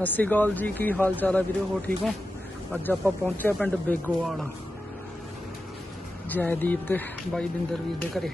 ਸਤਿ ਸ਼੍ਰੀ ਅਕਾਲ ਜੀ ਕੀ ਹਾਲ ਚਾਲ ਹੈ ਵੀਰੇ? ਹੋ ਠੀਕ ਹੋ? ਅੱਜ ਆਪਾਂ ਪਹੁੰਚਿਆ ਪਿੰਡ ਬੇਗੋਵਾਲ। ਜੈਦੀਪ ਤੇ ਬਾਈ ਬਿੰਦਰ ਵੀਰ ਦੇ ਘਰੇ।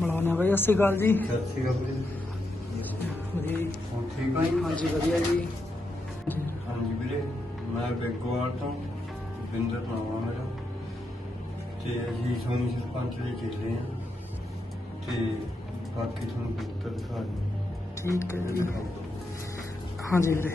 ਮਿਲਾਉਂਦੇ ਆ ਬਾਈ ਸਤਿ ਸ਼੍ਰੀ ਅਕਾਲ ਜੀ। ਸਤਿ ਸ਼੍ਰੀ ਅਕਾਲ ਜੀ। ਹੁਣ ਠੀਕ ਆ ਜੀ ਹਾਂਜੀ ਵਧੀਆ ਜੀ। ਹਾਂਜੀ ਵੀਰੇ ਮੈਂ ਬੇਗੋਵਾਲ ਤੋਂ ਬਿੰਦਰ ਨਾਮ ਆ ਮੇਰਾ। ਤੇ ਅਸੀਂ ਸੋਨੀ ਸਰਪੰਚ ਦੇ ਚੇਲੇ ਆ। ਤੇ ਬਾਕੀ ਤੁਹਾਨੂੰ ਪੁੱਤਰ ਦਿਖਾ ਠੀਕ ਹੈ ਜੀ। ਦਿੰਦਾ ਹਾਂਜੀ ਵੀਰੇ।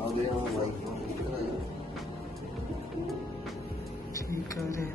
ਆ ਠੀਕ ਵੀਰੇ।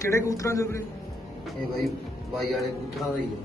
ਕਿਹੜੇ ਕਬੂਤਰਾਂ ਜੋ ਵੀਰੇ? ਇਹ ਬਾਈ ਬਾਈ ਵਾਲੇ ਪੁੱਤਰਾਂ ਦਾ ਹੀ ਆ।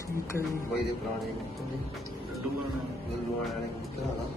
ਠੀਕ ਹੈ ਜੀ। ਬਾਈ ਦੇ ਪੁਰਾਣੇ ਪੁੱਤਰ ਦੇ ਲੱਲੂ ਵਾਲੇ। ਪੁੱਤਰਾਂ ਦਾ।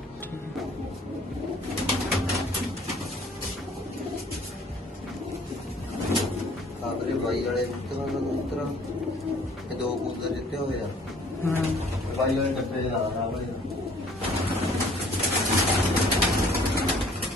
ਆਦਰੇ ਬਾਈ ਵਾਲੇ ਪੁੱਤਰਾਂ ਦਾ ਪੁੱਤਰਾ ਇਹ ਦੋ ਕਬੂਤਰ ਜਿੱਤੇ ਹੋਏ ਆ। ਹਾਂ। ਬਾਈ ਵਾਲੇ ਡੱਬੇ ਦੇ ਨਾਲ ਆ ਬਾਈ।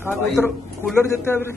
ਆ ਕਬੂਤਰ ਕੂਲਰ ਜਿੱਤਿਆ ਵੀਰੇ?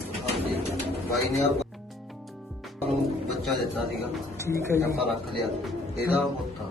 ਬਾਈ ਨੇ ਆਪਾਂ ਨੂੰ ਬੱਚਾ ਦਿੱਤਾ ਸੀਗਾ। ਠੀਕ ਹੈ ਜੀ। ਆਪਾਂ ਰੱਖ ਲਿਆ। ਇਹਦਾ ਪੁੱਤਾ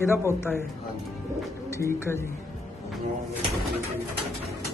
ਇਹਦਾ ਪੋਤਾ ਹੈ ਹਾਂਜੀ। ਠੀਕ ਹੈ ਜੀ।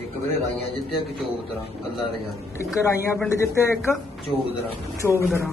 ਇੱਕ ਵੀਰੇ ਰਾਈਆਂ ਜਿੱਤਿਆ ਕਿ ਚੋਬ ਤਰ੍ਹਾਂ ਅੱਲਾ ਰਿਹਾ ਇੱਕ ਰਾਈਆਂ ਪਿੰਡ ਜਿੱਤਿਆ ਇੱਕ ਚੋਬ ਤਰ੍ਹਾਂ ਚੋਗਦਰਾ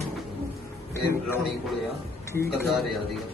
ਇਹ ਰੌਣੀ ਕੋਲੇ ਆ ਠੀਕ ਹੈ। ਕੱਲਾ ਰਿਹਾ ਸੀਗਾ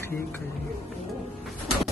ਠੀਕ ਹੈ ਜੀ।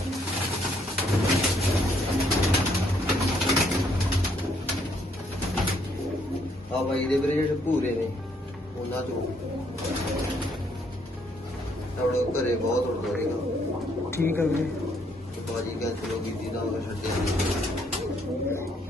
ਆ ਬਾਈ ਦੇ ਵੀਰੇ ਜਿਹੜੇ ਭੂਰੇ ਨੇ ਉਹਨਾਂ ਚੋਂ। ਤੜੋ ਘਰੇ ਬਹੁਤ ਉੜਦਾ ਸੀਗਾ ਠੀਕ ਹੈ ਵੀਰੇ। ਤੇ ਬਾਜੀ ਕਾ ਚਲੋ ਕੀਤੀ ਦਾ ਉਹ ਛੱਡਿਆ।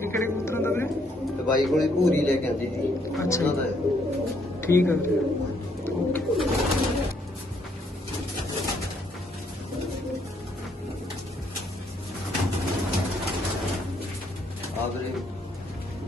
ਇਹ ਕਿਹੜੇ ਕਬੂਤਰਾਂ ਦਾ ਵੀਰੇ? ਤੇ ਬਾਈ ਕੋਲੇ ਭੂਰੀ ਲੈ ਕੇ ਆਂਦੀ ਸੀ। ਅੱਛਾ। ਉਹਨਾਂ ਦਾ ਹੈ। ਠੀਕ ਹੈ ਵੀਰੇ ਓਕੇ ਆ ਵੀਰੇ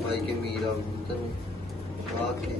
ਬਾਈ ਕੇ ਮੀਰਾ ਕਬੂਤਰ ਨੇ ਆ ਕੇ?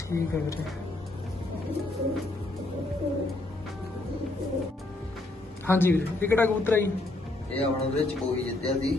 ਠੀਕ ਹੈ ਵੀਰੇ। ਹਾਂਜੀ ਵੀਰੇ ਇਹ ਕਿਹੜਾ ਕਬੂਤਰ ਹੈ ਜੀ? ਇਹ ਆਪਣਾ ਵੀਰੇ ਚਕੋਈ ਜਿੱਤਿਆ ਸੀ।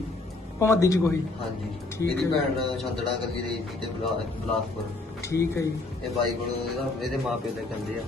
ਭਮੱਦੀ ਚ ਕੋਈ? ਹਾਂਜੀ। ਠੀਕ ਇਹਦੀ ਹੈ। ਭੈਣ ਛੰਦੜਾ ਕਰੀ ਰਹੀ ਸੀ ਤੇ ਬਲਾ- ਬਲਾਸਪੁਰ ਠੀਕ ਹੈ ਜੀ। ਇਹ ਬਾਈ ਕੋਲ ਇਹਦਾ ਇਹਦੇ ਮਾਪੇ ਦੇ ਕੰਦੇ ਆ।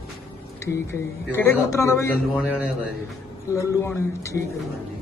ਠੀਕ ਹੈ ਜੀ। ਪਿਓ ਕਿਹੜੇ ਕਬੂਤਰਾਂ ਦਾ ਬਾਈ? ਲੱਲੂਆਣੇ ਵਾਲਿਆਂ ਦਾ ਇਹ। ਲੱਲੂਆਣੇ ਠੀਕ ਹੈ ਜੀ। ਹਾਂਜੀ।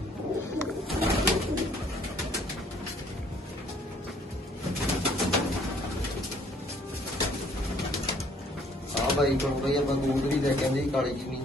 ਆ ਬਾਈ ਕੋਲ ਬਈ ਆਪਾਂ ਕਬੂਤਰੀ ਲੈ ਕੇ ਆਂਦੇ ਸੀ ਕਾਲੀ ਜਿਮੀ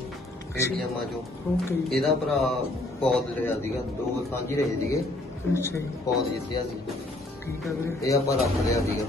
ਏਟੀਐਮਾਂ ਚੋਂ। ਓਕੇ ਜੀ। ਇਹਦਾ ਭਰਾ ਪੌਦ ਰਿਹਾ ਸੀਗਾ ਦੋ ਸਾਂਝੀ ਰਹੇ ਸੀਗੇ। ਅੱਛਾ ਜੀ। ਪੌਦ ਜਿੱਤਿਆ ਸੀ। ਠੀਕ ਹੈ ਵੀਰੇ। ਇਹ ਆਪਾਂ ਰੱਖ ਲਿਆ ਸੀਗਾ।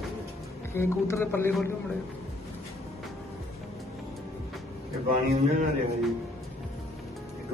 ਇਹ ਕਬੂਤਰ ਦੇ ਪੱਲੇ ਖੋਲੋ ਮੜੇ ਇਹ ਪਾਣੀ ਉਹਨਾਂ ਨਾਲ ਰਿਹਾ ਜੀ।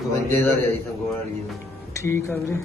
ਗਵੰਜੇ ਦਾ ਰਿਹਾ ਜੀ ਸੰਗੋਲ ਵਾਲੀ ਦਾ। ਠੀਕ ਹੈ ਵੀਰੇ।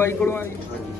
ਇਹਦੀ ਬਾਈ ਕੋਲੋਂ ਆਈ ਹਾਂਜੀ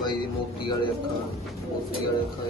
ਬਾਈ ਦੀ ਮੋਤੀ ਵਾਲੇ ਅੱਖਾਂ ਮੋਤੀ ਵਾਲੇ ਅੱਖਾਂ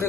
ਦੇ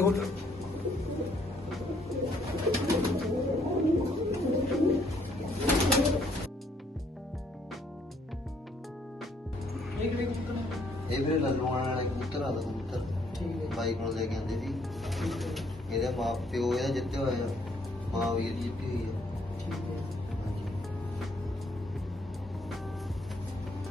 ਮਾਂ ਪਿਓ ਇਹਦਾ ਜਿੱਤੇ ਹੋਇਆ ਆ ਮਾਂ ਵੀਰ ਦੀ ਜਿੱਤੀ ਹੋਈ ਆ। ਠੀਕ ਹੈ ਹਾਂਜੀ।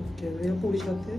ਓਕੇ ਵੀਰੇ ਇਹ ਪੂਰੀ ਛੱਤ ਹੈ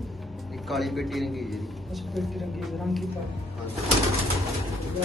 ਇਹ ਕਾਲੀ ਪੇਟੀ ਰੰਗੀ ਜਿਹੜੀ ਅੱਛਾ ਫਿਰ ਰੰਗੀ ਰੰਗ ਕੀਤਾ ਹਾਂਜੀ।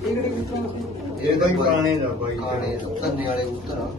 ਇਹ ਕਿਹੜੇ ਕਬੂਤਰਾਂ ਦਾ ਇਹ ਬਾਈ ਕਾਣੇ ਦਾ ਬਾਈ। ਦਾ ਧੰਨੇ ਵਾਲੇ ਕਬੂਤਰ ਆ।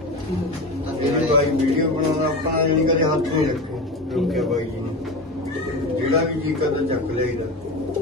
ਧੰਨੇ ਇਹ ਵਾਲੇ ਬਾਈ ਵੀਡੀਓ ਬਣਾਉਂਦਾ ਆਪਾਂ ਨਹੀਂ ਕਦੇ ਹੱਥ ਨਹੀਂ ਰੱਖੋ ਰੁਕਿਆ ਬਾਈ ਜੀ ਨੇ। ਜਿਹੜਾ ਵੀ ਜੀ ਕਰਦਾ ਚੱਕ ਲਈਦਾ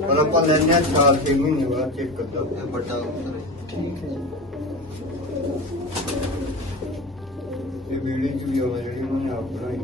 ਪਰ ਆਪਾਂ ਲੈਣੇ ਆ 4-6 ਮਹੀਨੇ ਬਾਅਦ ਚੈੱਕ ਕਰਦਾ। ਇਹ ਵੱਡਾ ਕਬੂਤਰ ਹੈ। ਠੀਕ ਹੈ ਇਹ ਵੀਡੀਓ ਚ ਵੀ ਆਉਂਦਾ ਜਿਹੜੀ ਉਹਨੇ ਆਪ ਬਣਾਈ।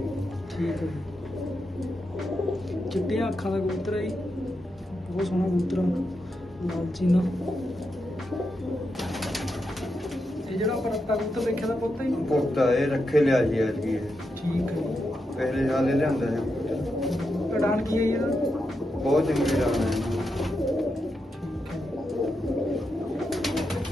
ਠੀਕ ਹੈ ਜੀ। ਚਿੱਟੀਆਂ ਅੱਖਾਂ ਦਾ ਕਬੂਤਰ ਹੈ ਜੀ। ਬਹੁਤ ਸੋਹਣਾ ਕਬੂਤਰ ਆ। ਲਾਲਚੀ ਨਾ। ਇਹ ਜਿਹੜਾ ਆਪਾਂ ਰੱਤਾ ਕਬੂਤਰ ਦੇਖਿਆ ਤਾਂ ਪੁੱਤ ਹੀ ਪੁੱਤਾ ਇਹ ਰੱਖੇ ਲਿਆ ਜੀ ਅੱਜ ਕੀ ਠੀਕ ਹੈ। ਪਹਿਲੇ ਸਾਲੇ ਲਿਆਂਦਾ ਕਬੂਤਰ। ਉਡਾਨ ਕੀ ਹੈ ਇਹਦਾ? ਬਹੁਤ ਚੰਗੀ ਰਾਮ ਹੈ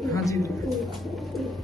ਹੈ ਹਾਂਜੀ।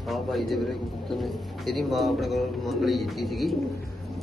ਹਾਂ ਭਾਈ ਦੇ ਵੀਰੇ ਕਬੂਤਰ ਨੇ। ਇਹਦੀ ਮਾਂ ਆਪਣੇ ਕੋਲ ਮੰਗਲੀ ਜਿੱਤੀ ਸੀਗੀ।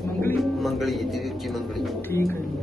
ਮੰਗਲੀ? ਮੰਗਲੀ ਜਿੱਤੀ ਸੀ ਉੱਚੀ ਮੰਗਲੀ। ਠੀਕ ਹੈ ਜੀ।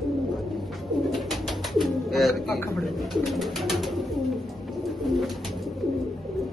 ਇਹ ਅੱਖ ਫੜੇ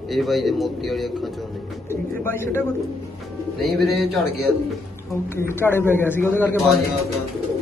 ਇਹ ਭਾਈ ਦੇ ਮੋਤੀ ਵਾਲੀ ਅੱਖਾਂ ਚੋਂ ਨੇ ਠੀਕ ਹੈ ਬਾਈ ਛੱਡਿਆ ਕੋ ਨਹੀਂ ਵੀਰੇ ਇਹ ਝੜ ਗਿਆ ਸੀ। ਓਕੇ ਝਾੜੇ ਪੈ ਗਿਆ ਸੀ ਉਹਦੇ ਕਰਕੇ ਬਾਈ ਬਾਜੀਆਂ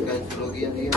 ਕੈਂਸਲ ਹੋ ਗਈਆਂ ਸੀ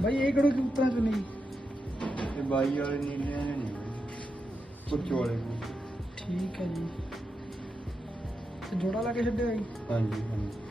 ਬਾਈ ਇਹ ਕਿਹੜੇ ਕਬੂਤਰਾਂ ਚੋਂ ਨਹੀਂ? ਇਹ ਬਾਈ ਵਾਲੇ ਨੀਲੇ ਨੇ ਨਹੀਂ ਕੁੱਚ ਵਾਲੇ। ਠੀਕ ਹੈ ਜੀ। ਤੇ ਜੋੜਾ ਲਾ ਕੇ ਛੱਡਿਆ ਜੀ। ਹਾਂਜੀ ਹਾਂਜੀ।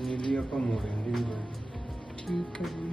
ਨੀਲੀ ਆਪਾਂ ਮੋੜ ਜਾਂਦੀ ਸੀ ਬਾਈ ਠੀਕ ਹੈ ਜੀ।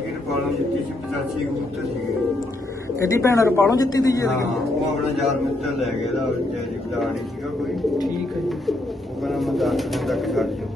ਇਹ ਪਾਲੋਂ ਜਿੱਤੀ ਸੀ 85 ਕਬੂਤਰ ਸੀਗੇ। ਇਹਦੀ ਭੈਣ ਰਪਾਲੋਂ ਜਿੱਤੀ ਦੀ ਜੀ ਹਾਂ ਇਹਦੀ ਉਹ ਆਪਣਾ ਯਾਰ ਮਿੱਤਰ ਲੈ ਗਿਆ ਦਾ ਜੈਰੀ ਬਦਾੜੀ ਸੀਗਾ ਕੋਈ। ਠੀਕ ਹੈ ਜੀ। ਉਹ ਕਹਿੰਦਾ ਮੈਂ 10 ਦਿਨ ਤੱਕ ਛੱਡ ਜਾਊਂ।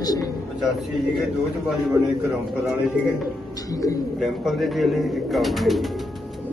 ਅੱਛਾ ਜੀ। 85 ਸੀਗੇ ਦੋ ਚ ਬਾਜੀ ਬਣੇ ਇੱਕ ਰੰਪਰ ਵਾਲੇ ਸੀਗੇ। ਠੀਕ ਹੈ ਜੀ। ਟੈਂਪਲ ਦੇ ਚੇਲੇ ਇੱਕ ਆਪਣੇ।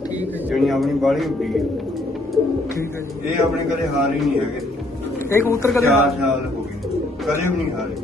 ਠੀਕ ਹੈ ਜੀ। ਜਿਹੜੀ ਆਪਣੀ ਬਾੜੀ ਉੱਡੀ ਹੈ। ਠੀਕ ਹੈ ਜੀ। ਇਹ ਆਪਣੇ ਕਦੇ ਹਾਰ ਹੀ ਨਹੀਂ ਹੈਗੇ। ਇਹ ਕਬੂਤਰ ਕਦੇ ਚਾਰ ਸਾਲ ਹੋ ਗਏ। ਕਦੇ ਵੀ ਨਹੀਂ ਹਾਰੇ।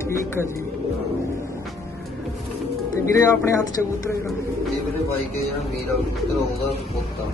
ਠੀਕ ਹੈ ਜੀ। ਵੀਰੇ ਆਪਣੇ ਹੱਥ ਚ ਕਬੂਤਰ ਹੈ ਜਿਹੜਾ। ਇਹ ਵੀਰੇ ਬਾਈ ਕੇ ਜਿਹੜਾ ਮੀਰਾ ਕਬੂਤਰ ਆਉਂਦਾ ਪੁੱਤਾ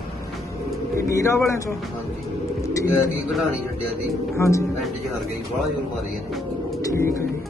ਇਹ ਮੀਰਾ ਵਾਲਿਆਂ ਚੋਂ? ਹਾਂਜੀ। ਇਹ ਕੀ ਕਢਾਣੀ ਛੱਡਿਆ ਸੀ। ਹਾਂਜੀ। ਐਂਡ 'ਚ ਹਾਰ ਗਈ ਬੜਾ ਜ਼ੋਰ ਮਾਰੀ ਇਹਨੇ। ਠੀਕ ਹੈ ਜੀ।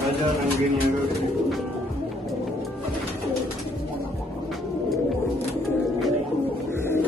ਰਾਜਾ ਰੰਗੇ ਨਹੀਂ ਹੈਗਾ ਉੱਥੇ।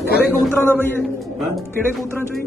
ਕਿਹੜੇ ਕਬੂਤਰਾਂ ਦਾ ਬਈ ਇਹ? ਹੈਂ? ਕਿਹੜੇ ਕਬੂਤਰਾਂ ਚੋਂ ਜੀ?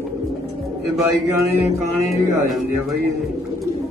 ਇਹ ਬਾਈ ਗਾਣੇ ਕਾਣੇ ਵੀ ਆ ਜਾਂਦੇ ਆ ਬਾਈ ਇਹ।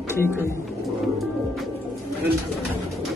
ਠੀਕ ਹੈ ਜੀ।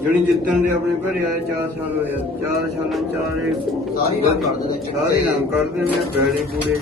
ਜਿਹੜੀ ਜਿੱਤਣ ਦੇ ਆਪਣੇ ਘਰੇ ਆਏ 4 ਸਾਲ ਹੋਇਆ 4 ਸਾਲਾਂ ਚ ਚਾਰੇ ਸਾਰੀ ਰੰਗ ਕੱਢ ਦਿੰਦੇ ਚਿੱਟੇ। ਸਾਰੇ ਰੰਗ ਕੱਢਦੇ ਨੇ ਬੈੜੇ ਪੂਰੇ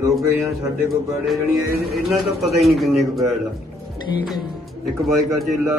ਲੋਕੇ ਜਾਂ ਸਾਡੇ ਕੋਲ ਬੈੜੇ ਜਣੀ ਇਹਨਾਂ ਦਾ ਪਤਾ ਹੀ ਨਹੀਂ ਕਿੰਨੇ ਕੁ ਬੈੜ ਆ। ਠੀਕ ਹੈ ਜੀ। ਇੱਕ ਬਾਈ ਦਾ ਚੇਲਾ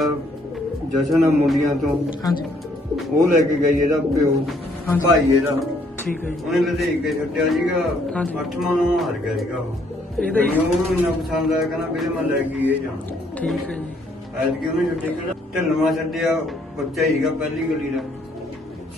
ਜਸ਼ਨ ਆ ਮੁੰਡੀਆਂ ਤੋਂ। ਹਾਂਜੀ। ਉਹ ਲੈ ਕੇ ਗਈ ਇਹਦਾ ਪਿਓ। ਭਾਈ ਇਹਦਾ। ਠੀਕ ਹੈ ਜੀ। ਉਹਨੇ ਲਦੇ ਕੇ ਛੱਡਿਆ ਸੀਗਾ ਹਾਂਜੀ। ਅੱਠਵਾਂ ਨੂੰ ਹਾਰ ਗਿਆ ਸੀਗਾ ਉਹ। ਇਹਦਾ ਹੀ ਉਹਨੂੰ ਇੰਨਾ ਪਸੰਦ ਆਇਆ ਕਹਿੰਦਾ ਵੀਰੇ ਮੈਂ ਲੈ ਕੇ ਇਹ ਜਾਣਾ। ਠੀਕ ਹੈ ਜੀ। ਐਤਕੀ ਉਹਨੇ ਛੱਡੇ ਕਿਹੜਾ ਢਿੱਲਵਾਂ ਛੱਡਿਆ ਬੱਚਾ ਹੀਗਾ ਪਹਿਲੀ ਗਲੀ ਦਾ।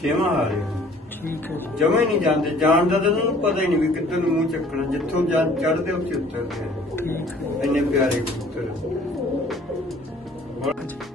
ਛੇਵਾਂ ਹਾਰਿਆ ਠੀਕ ਹੈ ਜੀ। ਜਮਾ ਹੀ ਨਹੀਂ ਜਾਂਦੇ ਜਾਣ ਦਾ ਤਾਂ ਉਹਨਾਂ ਪਤਾ ਹੀ ਨਹੀਂ ਵੀ ਕਿੱਧਰ ਨੂੰ ਮੂੰਹ ਚੱਕਣਾ ਜਿੱਥੋਂ ਜਾਂ ਚੜਦੇ ਉੱਥੇ ਉਤਰਦੇ ਆ। ਠੀਕ ਹੈ ਇੰਨੇ ਪਿਆਰੇ ਕਬੂਤਰ।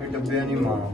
ਇਹ ਡੱਬਿਆਂ ਦੀ ਮਾਂ ਵਾ।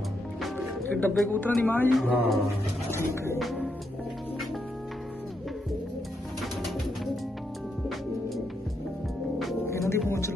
ਇਹ ਡੱਬੇ ਕਬੂਤਰਾਂ ਦੀ ਮਾਂ ਹੈ ਜੀ? ਹਾਂ। ਠੀਕ ਹੈ ਜੀ।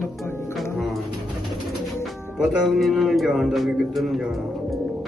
ਲੱਪਾ ਜੀ ਕਾਲਾ ਹਾਂ। ਪਤਾ ਵੀ ਨਹੀਂ ਇਹਨਾਂ ਨੂੰ ਜਾਣ ਦਾ ਵੀ ਕਿੱਧਰ ਨੂੰ ਜਾਣਾ।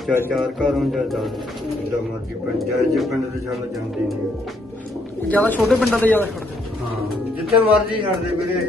ਚਾਰ ਚਾਰ ਘਰੋਂ ਜਾਂ ਦਸ ਜਿੱਦਾਂ ਮਰਜ਼ੀ ਪਿੰਡ ਜਾਏ ਜੇ ਪਿੰਡ ਦੇ ਛੱਡ ਜਾਂਦੇ ਨਹੀਂ ਜ਼ਿਆਦਾ ਛੋਟੇ ਪਿੰਡਾਂ ਤੇ ਜ਼ਿਆਦਾ ਛੱਡਦੇ ਹਾਂ ਜਿੱਥੇ ਮਰਜ਼ੀ ਛੱਡਦੇ ਵੀਰੇ।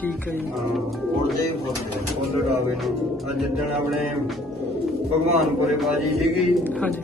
ਠੀਕ ਹੈ ਜੀ। ਹਾਂ ਉੜਦੇ ਹੀ ਡਾਵੇ ਨੇ। ਅੱਜ ਜਿੱਦਣ ਆਪਣੇ ਭਗਵਾਨਪੁਰੇ ਬਾਜੀ ਸੀਗੀ ਹਾਂਜੀ।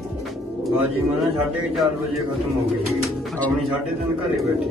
ਬਾਜੀ ਮਨਾ 4:30 ਵਜੇ ਖਤਮ ਹੋ ਗਈ ਸੀ ਆਪਣੀ 3:30 ਘਰੇ ਬੈਠੀ।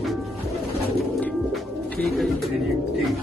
ਠੀਕ ਹੈ ਜੀ। ਡਾਵੇ ਨੇ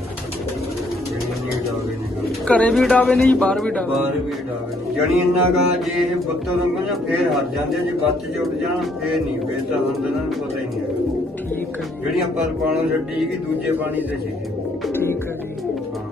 ਘਰੇ ਵੀ ਡਾਵੇ ਨਹੀਂ ਬਾਹਰ ਵੀ ਡਾਵੇ ਬਾਹਰ ਵੀ ਡਾਵੇ ਨੇ ਜਣੀ ਇੰਨਾ ਗਾ ਜੇ ਇਹ ਬੱਤੋਂ ਨੂੰ ਕਹਿੰਦਾ ਫੇਰ ਹਟ ਜਾਂਦੇ ਆ, ਜੇ ਬੱਤ ਚ ਉੱਡ ਜਾਣ ਫੇਰ ਨਹੀਂ ਫੇਰ ਤਾਂ ਹੁੰਦਾ ਇਹਨਾਂ ਨੂੰ ਪਤਾ ਹੀ ਨਹੀਂ ਹੈਗਾ। ਠੀਕ ਹੈ ਜੀ। ਜਿਹੜੀਆਂ ਪਰ ਪਾਣੋਂ ਛੱਡੀ ਸੀਗੀ ਦੂਜੇ ਪਾਣੀ ਤੇ ਸੀਗੀ ਠੀਕ ਹੈ ਜੀ। ਹਾਂ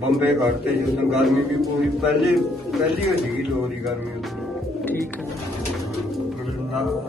ਬੰਬੇ ਕੱਢਤੇ ਸੀ ਉਦੋਂ ਗਰਮੀ ਵੀ ਪੂਰੀ ਪਹਿਲੇ ਪਹਿਲੀ ਹੋਈ ਸੀਗੀ ਲੋਰੀ ਗਰਮੀ ਉਦੋਂ ਠੀਕ ਹੈ ਜੀ।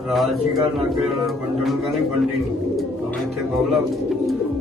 ਰਾਜ ਸੀਗਾ ਨਾਗਰੇ ਵਾਲਾ ਵੰਡਣ ਨੂੰ ਕਹਿੰਦੇ ਵੰਡੀ ਨਹੀਂ ਉਹਨੇ ਇੱਥੇ ਬੌਲਾ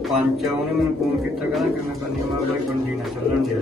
ਪੰਜ ਉਹਨੇ ਮੈਨੂੰ ਫੋਨ ਕੀਤਾ ਕਹਿੰਦਾ ਕਿਵੇਂ ਕਰਨੀ ਮੈਂ ਬਾਈ ਬੰਦੀ ਨਾ ਚੱਲਣ ਦਿਆ।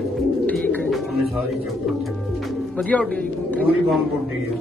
ਠੀਕ ਹੈ। ਉਹਨੇ ਸਾਰੀ ਚੱਪ ਉੱਤੇ ਵਧੀਆ ਉੱਡੀ ਜੀ ਪੂਰੀ ਬੰਬ ਉੱਡੀ ਹੈ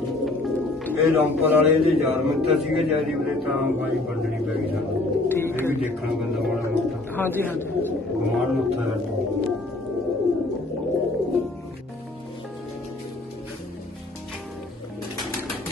ਇਹ ਰੌਂਪਲ ਵਾਲੇ ਇਹਦੇ ਯਾਰ ਮਿੱਤਰ ਸੀਗੇ ਜੈਦੀ ਉਹਦੇ ਤਾਂ ਬਾਈ ਬੰਦਣੀ ਪੈ ਗਈ ਸਾਨੂੰ ਠੀਕ ਇਹ ਵੀ ਦੇਖਣਾ ਪੈਂਦਾ ਹਾਂਜੀ ਹਾਂਜੀ। ਗੁਆਂਢ ਨੂੰ ਉੱਥੇ ਰੱਖੋ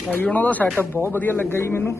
ਬਾਈ ਉਹਨਾਂ ਦਾ ਸੈਟਅਪ ਬਹੁਤ ਵਧੀਆ ਲੱਗਾ ਜੀ ਮੈਨੂੰ।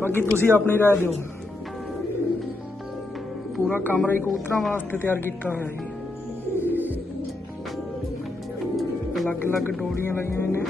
ਬਾਕੀ ਤੁਸੀਂ ਆਪਣੀ ਰਾਏ ਦਿਓ। ਪੂਰਾ ਕਮਰਾ ਹੀ ਕਬੂਤਰਾਂ ਵਾਸਤੇ ਤਿਆਰ ਕੀਤਾ ਹੋਇਆ ਜੀ ਅਲੱਗ ਅਲੱਗ ਡੋਰੀਆਂ ਲਾਈਆਂ ਹੋਈਆਂ ਨੇ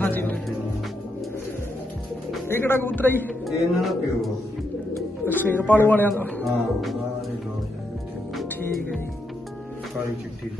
ਹਾਂਜੀ। ਇਹ ਕਿਹੜਾ ਕਬੂਤਰ ਹੈ ਜੀ ਇਹ ਇਹਨਾਂ ਦਾ ਪਿਓ ਆ। ਸ਼ੇਰ ਪਾਲੋ ਵਾਲਿਆਂ ਦਾ ਹਾਂ ਇਹ ਦੋ। ਠੀਕ ਹੈ ਜੀ ਕਾਲੀ ਚਿੱਟੀ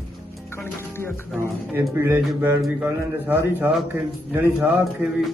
ਅੱਖ ਦਾ ਹਾਂ ਇਹ ਪੀਲੇ ਚ ਬੈਡ ਵੀ ਕੱਢ ਲੈਂਦੇ ਸਾਰੀ ਸਾਹ ਅੱਖੇ ਜਿਹੜੀ ਸਾਹ ਅੱਖੇ ਵੀ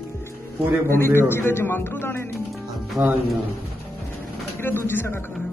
ਪੂਰੇ ਇਹਦੀ ਬੰਦੇ ਹੋ ਗਿੱਚੀ ਦੇ ਗਏ ਜਮਾਂਦਰੂ ਦਾਣੇ ਨੇ ਜੀ। ਹਾਂ ਜੀ ਹਾਂ। ਕਿਹੜੇ ਦੂਜੀ ਸਾਈਡ ਰੱਖਣਾ ਹੈ।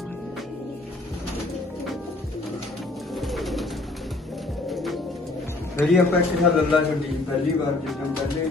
ਮੇਰੀ ਆਪਾਂ ਇੱਕ ਸਾਲ ਲੱਲਾ ਛੱਡੀ ਸੀ ਪਹਿਲੀ ਵਾਰ ਜਦੋਂ ਪਹਿਲੇ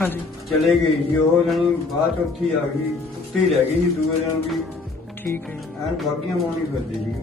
ਹਾਂਜੀ। ਚਲੇ ਗਈ ਸੀ ਉਹ ਜਣੀ ਬਾਅਦ ਚ ਉੱਥੇ ਹੀ ਆ ਗਈ ਉੱਥੇ ਹੀ ਰਹਿ ਗਈ ਸੀ ਦੂਏ ਦਿਨ ਵੀ। ਠੀਕ ਹੈ ਐਨ ਬਾਗੀਆਂ ਮੋਣੀ ਫਿਰਦੀ ਸੀ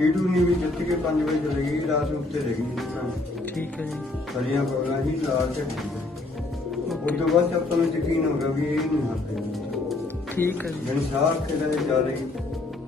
ਟੀਟੂ ਨੇ ਵੀ ਜਿੱਤ ਕੇ 5 ਵਜੇ ਚਲੇ ਗਈ ਰਾਤ ਨੂੰ ਉੱਤੇ ਰਹਿ ਗਈ ਠੀਕ ਹੈ ਜੀ। ਫਲੀਆਂ ਕੋਲਾਂ ਹੀ ਲਾਲ ਤੇ ਉਸ ਤੋਂ ਬਾਅਦ ਆਪਾਂ ਨੂੰ ਯਕੀਨ ਹੋ ਗਿਆ ਵੀ ਇਹ ਨਹੀਂ ਹੱਥ ਠੀਕ ਹੈ ਜੀ। ਜਣੀ ਸਾਹ ਅੱਖੇ ਦਾ ਜ਼ਿਆਦਾ ਹੀ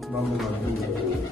ਬੰਬ ਮਾਰ ਦਿੰਦਾ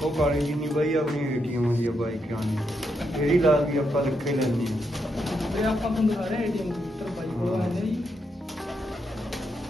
ਉਹ ਕਾਲੀ ਜੀ ਨਹੀਂ ਬਾਈ ਆਪਣੀ ਏਟੀਐਮ ਦੀ ਆ ਬਾਈਕ ਆਣੀ ਇਹਦੀ ਲਾਲ ਵੀ ਆਪਾਂ ਰੱਖੇ ਲੈਣੀ ਤੇ ਆਪਾਂ ਤੁਹਾਨੂੰ ਦਿਖਾ ਰਹੇ ਏਟੀਐਮ ਕਬੂਤਰ ਬਾਈ ਕੋਲ ਆਏ ਨੇ ਜੀ।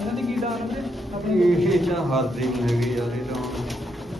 ਇਹਨਾਂ ਦੀ ਕੀ ਦਾਨ ਵੀਰੇ? ਆਪਣੇ ਇਹ ਤਾਂ ਹੱਦ ਹੀ ਨਹੀਂ ਹੈਗੀ ਯਾਰ ਇਹ ਤਾਂ ਹੁਣ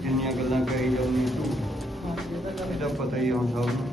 ਜਿੰਨੀਆਂ ਗੱਲਾਂ ਕਹੀ ਹਾਂ, ਗੱਲ ਹੈ। ਇਹਦਾ ਪਤਾ ਹੀ ਆ ਹੁਣ ਸਭ ਨੂੰ।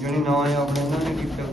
ਜਣੀ ਨਾ ਆ ਆਪਣੇ ਇਹਨਾਂ ਨੇ ਕੀਤਾ।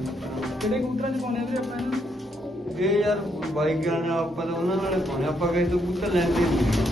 ਕਿਹੜੇ ਕਬੂਤਰਾਂ ਚ ਪਾਉਂਦੇ ਆ ਵੀਰੇ ਆਪਾਂ ਇਹਨੂੰ? ਇਹ ਯਾਰ ਬਾਈਕਾਂ ਨਾਲ ਆਪਾਂ ਤਾਂ ਉਹਨਾਂ ਨਾਲ ਪਾਉਣੇ ਆਪਾਂ ਕਿਸੇ ਤੋਂ ਕਬੂਤਰ ਲੈਂਦੇ ਨਹੀਂ।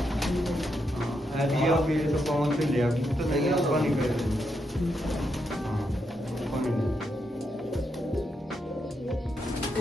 ਹਾਂ। ਐਸੀ ਆ ਇਹ ਤਾਂ ਪਾਉਣ ਤੇ ਲਿਆ ਕਬੂਤਰ ਨਹੀਂ ਆਪਾਂ ਨਹੀਂ ਕਰਦੇ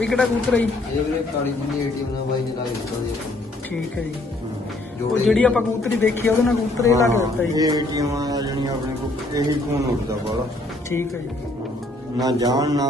ਇਹ ਕਿਹੜਾ ਕਬੂਤਰ ਹੈ ਜੀ? ਇਹ ਵੀਰੇ ਕਾਲੀ ਜਿੰਨੀ ਏਟੀਐਮ ਨਾਲ ਬਾਈ ਨੇ ਲਾ ਕੇ ਦਿੱਤਾ ਜੀ ਆਪਾਂ ਨੂੰ। ਠੀਕ ਹੈ। ਜੀ ਉਹ ਜੋੜੇ ਜਿਹੜੀ ਆਪਾਂ ਕਬੂਤਰੀ ਦੇਖੀ ਆ ਉਹਦੇ ਨਾਲ ਕਬੂਤਰ ਇਹ ਲੱਗ ਦਿੱਤਾ ਜੀ। ਇਹ ਟੀਮਾਂ ਆ ਜਿਹੜੀਆਂ ਆਪਣੇ ਕੋਲ ਇਹੀ ਖੂਨ ਉੱਡਦਾ ਬਾਲਾ ਠੀਕ ਹੈ ਜੀ। ਨਾ ਜਾਣ ਨਾ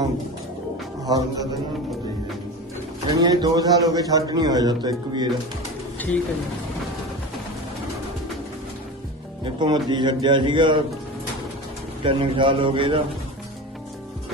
ਹਾਰਨ ਦਾ ਤਾਂ ਇਹਨਾਂ ਨੂੰ ਪਤਾ ਹੀ ਨਹੀਂ ਜਿਹੜੀਆਂ ਇਹ 2 ਸਾਲ ਹੋ ਗਏ ਛੱਡ ਨਹੀਂ ਹੋਇਆ ਜਦ ਤੱਕ ਇੱਕ ਵੀ ਇਹਦਾ। ਠੀਕ ਹੈ ਜੀ। ਇਹ ਭਮੱਦੀ ਛੱਡਿਆ ਸੀਗਾ ਤਿੰਨ ਕੁ ਸਾਲ ਹੋ ਗਏ ਇਹਦਾ।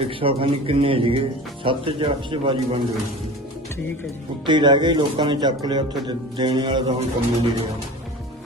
100 ਖਨੀ ਕਿੰਨੇ ਸੀਗੇ? 7 ਚ 8 ਚ ਬਾਜੀ ਬਣ ਗਈ। ਸੀ ਠੀਕ ਹੈ ਜੀ। ਉੱਤੇ ਹੀ ਰਹਿ ਗਏ ਲੋਕਾਂ ਨੇ ਚੱਕ ਲਿਆ ਉੱਥੇ ਦੇ- ਦੇਣ ਵਾਲਾ ਤਾਂ ਹੁਣ ਕੰਮ ਹੀ ਨਹੀਂ ਰਿਹਾ।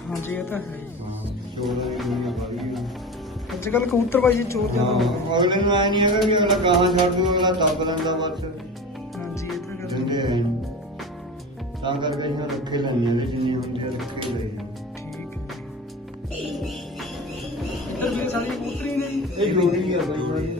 ਹਾਂਜੀ ਇਹ ਤਾਂ ਹੈ ਜੀ ਹਾਂ ਚੋਰ ਦੀ ਦੁਨੀਆ ਵਾਲੀ ਅੱਜ ਕੱਲ ਕਬੂਤਰ ਬਾਈ ਜੀ ਚੋਰ ਜ਼ਿਆਦਾ ਹੋ ਗਏ ਹਾਂ ਅਗਲੇ ਨੂੰ ਆਇਆ ਨਹੀਂ ਹੈਗਾ ਵੀ ਅਗਲਾ ਗਾਹਾਂ ਛੱਡ ਦੂ ਅਗਲਾ ਦੱਬ ਲੈਂਦਾ ਬਸ। ਹਾਂਜੀ ਇਹ ਤਾਂ ਗੱਲ ਦਿੰਦੇ ਹੈ। ਹੈ ਨੀ। ਤਾਂ ਕਰਕੇ ਇਹਨਾਂ ਰੱਖੇ ਲੈਣੀਆਂ ਨੇ ਜਿੰਨੀ ਹੁੰਦੀ ਆ ਰੱਖੇ ਲਏ। ਠੀਕ ਹੈ ਇੱਧਰ ਵੀ ਸਾਡੀ ਕਬੂਤਰੀ ਨੇ ਜੀ ਇਹ ਜੋੜੀ ਆ ਬਾਈ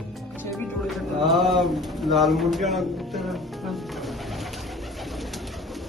ਆ ਲਾਲ ਵਾਲਾ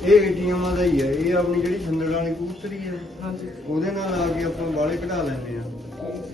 ਇਹ ਏਟੀਐਮ ਦਾ ਹੀ ਹੈ ਇਹ ਆਪਣੀ ਜਿਹੜੀ ਸੰਦੜ ਵਾਲੀ ਕਬੂਤਰੀ ਹੈ ਹਾਂਜੀ। ਉਹਦੇ ਨਾਲ ਆ ਕੇ ਆਪਾਂ ਬਾਲੇ ਕਢਾ ਲੈਂਦੇ ਆ।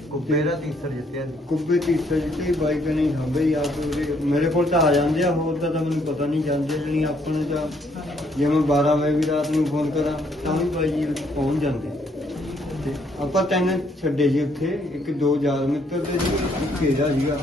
ਕੁੱਬੇ ਦਾ ਤੀਸਰ ਜਿੱਤਿਆ ਸੀ ਕੁੱਬੇ ਤੀਸਰੇ ਜਿੱਤੇ ਬਾਈਕ ਨਹੀਂ ਹੰਬੇ ਆ ਕੇ ਉਹਦੇ ਮੇਰੇ ਕੋਲ ਤਾਂ ਆ ਜਾਂਦੇ ਆ ਹੋਰ ਤਾਂ ਮੈਨੂੰ ਪਤਾ ਨਹੀਂ ਜਾਂਦੇ ਜਿਹੜੀ ਆਪਣੇ ਜਾਂ ਜੇ ਮੈਂ 12 ਵਜੇ ਵੀ ਰਾਤ ਨੂੰ ਫੋਨ ਕਰਾਂ ਤਾਂ ਵੀ ਬਾਈ ਜੀ ਪਹੁੰਚ ਜਾਂਦੇ ਤੇ ਆਪਾਂ ਤਿੰਨ ਛੱਡੇ ਸੀ ਉੱਥੇ ਇੱਕ ਦੋ ਯਾਰ ਮਿੱਤਰ ਤੇ ਸੀ ਇੱਕ ਇਹਦਾ ਸੀਗਾ।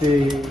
ਤੇ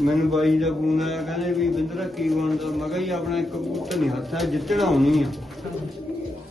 ਮੈਨੂੰ ਬਾਈ ਦਾ ਫੋਨ ਆਇਆ ਕਹਿੰਦੇ ਵੀ ਬਿੰਦਰਾ ਕੀ ਬਣਦਾ? ਮੈਂ ਕਿਹਾ ਜੀ ਆਪਣਾ ਇੱਕ ਕਬੂਤਰ ਨਹੀਂ ਹੱਥ ਹੈ ਜਿੱਤਣਾ ਹੋਣੀ ਆ।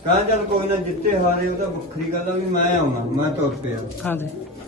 ਕਹਿੰਦਾ ਚੱਲ ਕੋਈ ਨਾ ਜਿੱਤੇ ਹਾਰੇ ਉਹ ਤਾਂ ਵੱਖਰੀ ਗੱਲ ਆ ਵੀ ਮੈਂ ਆਉਣਾ ਮੈਂ ਤੁਰ ਪਿਆ। ਹਾਂਜੀ।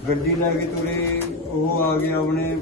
ਗੱਡੀ ਲੈ ਕੇ ਤੁਰੇ ਉਹ ਆ ਗਿਆ ਆਪਣੇ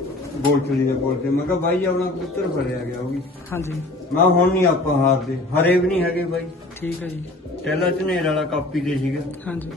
ਗੋਲਚਲੀ ਦੇ ਕੋਲ ਤੇ। ਮੈਂ ਕਿਹਾ ਬਾਈ ਆਪਣਾ ਕਬੂਤਰ ਫੜਿਆ ਗਿਆ ਉਹ ਵੀ। ਹਾਂਜੀ। ਮੈਂ ਹੁਣ ਨਹੀਂ ਆਪਾਂ ਹਾਰਦੇ ਹਰੇ ਵੀ ਨਹੀਂ ਹੈਗੇ ਬਾਈ। ਠੀਕ ਹੈ ਜੀ। ਪਹਿਲਾ ਝਨੇਰ ਵਾਲਾ ਕਾਪੀ ਦੇ ਸੀਗਾ। ਹਾਂਜੀ।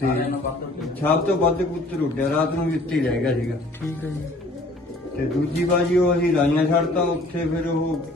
ਤੇ ਸਭ ਤੋਂ ਵੱਧ ਕਬੂਤਰ ਉੱਡਿਆ ਰਾਤ ਨੂੰ ਵੀ ਉੱਤੇ ਹੀ ਰਹਿ ਗਿਆ ਸੀਗਾ। ਠੀਕ ਹੈ ਜੀ। ਤੇ ਦੂਜੀ ਬਾਜੀ ਉਹ ਅਸੀਂ ਰਾਈਆਂ ਛੱਡਤਾ ਉੱਥੇ ਫਿਰ ਉਹ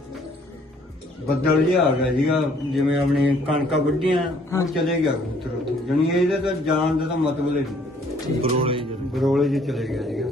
ਬੱਦਲ ਜਿਹਾ ਆ ਗਿਆ ਸੀਗਾ ਜਿਵੇਂ ਆਪਣੀ ਕਣਕਾਂ ਵੱਢੀਆਂ ਉਹ ਹਾਂ। ਚਲੇ ਗਿਆ ਕਬੂਤਰ ਉੱਥੇ। ਜਣੀ ਇਹਦੇ ਤਾਂ ਜਾਣ ਦਾ ਤਾਂ ਮਤਲਬ ਹੀ ਨਹੀਂ। ਬਰੋਲੇ ਬਰੋਲੇ ਜੀ ਚਲੇ ਗਿਆ ਸੀਗਾ।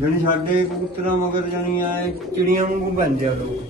ਜਣੀ ਸਾਡੇ ਕਬੂਤਰਾਂ ਮਗਰ ਜਣੀ ਆਏ ਚਿੜੀਆਂ ਵਾਂਗੂ ਪੈਂਦੇ ਆ ਲੋਕ।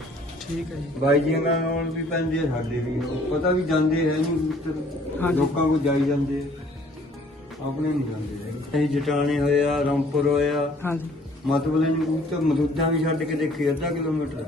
ਠੀਕ ਹੈ ਜੀ। ਬਾਈ ਜੀਆਂ ਨਾਲ ਵੀ ਪੈਂਦੇ ਆ ਸਾਡੇ ਵੀ। ਪਤਾ ਵੀ ਜਾਂਦੇ ਹੈ ਨਹੀਂ ਕਬੂਤਰ। ਲੋਕਾਂ ਕੋਲ ਜਾਈ ਜਾਂਦੇ ਆ। ਆਪਣੇ ਨਹੀਂ ਜਾਂਦੇ। ਅਸੀਂ ਜਟਾਣੇ ਹੋਇਆ ਰਾਮਪੁਰ ਹੋਇਆ ਹਾਂਜੀ। ਮਤਲਬ ਨਹੀਂ ਕਬੂਤਰ ਮਦੂਦਾਂ ਵੀ ਛੱਡ ਕੇ ਦੇਖੇ ਅੱਧਾ ਕਿਲੋਮੀਟਰ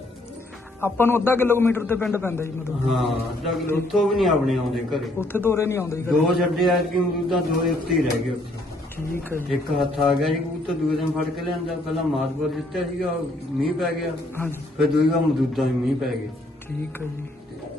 ਆਪਾਂ ਨੂੰ ਅੱਧਾ ਕਿਲੋਮੀਟਰ ਤੇ ਪਿੰਡ ਪੈਂਦਾ ਜੀ ਮਤਲਬ ਹਾਂ ਅੱਧਾ ਕਿਲੋ ਉੱਥੋਂ ਵੀ ਨਹੀਂ ਆਪਣੇ ਆਉਂਦੇ ਘਰੇ। ਉੱਥੇ ਤੋਰੇ ਨਹੀਂ ਆਉਂਦੇ ਜੀ ਦੋ ਛੱਡੇ ਆ ਕਿ ਮਦੂਦਾਂ ਦੋ ਉੱਤੇ ਹੀ ਰਹਿ ਗਏ ਉੱਥੇ। ਠੀਕ ਹੈ ਜੀ। ਇੱਕ ਹੱਥ ਆ ਗਿਆ ਜੀ ਕਬੂਤਰ ਦੂਏ ਦਿਨ ਫੜ ਕੇ ਲਿਆਂਦਾ। ਪਹਿਲਾਂ ਮਾਤਪੁਰ ਜਿੱਤਿਆ ਸੀਗਾ ਮੀਂਹ ਪੈ ਗਿਆ। ਹਾਂਜੀ। ਫਿਰ ਦੂਈ ਵਾਰ ਮਦੂਦਾਂ ਵੀ ਮੀਂਹ ਪੈ ਗਏ ਠੀਕ ਹੈ ਜੀ।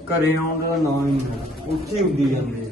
ਘਰੇ ਆਉਣ ਦਾ ਨਾਂ ਹੀ ਨਹੀਂ ਹੈ। ਉੱਥੇ ਉੱਡੀ ਜਾਂਦੇ